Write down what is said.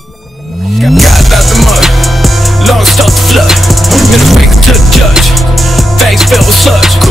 Got out the mud, long stuff to flood. Middle finger to the judge. Bags filled with sludge.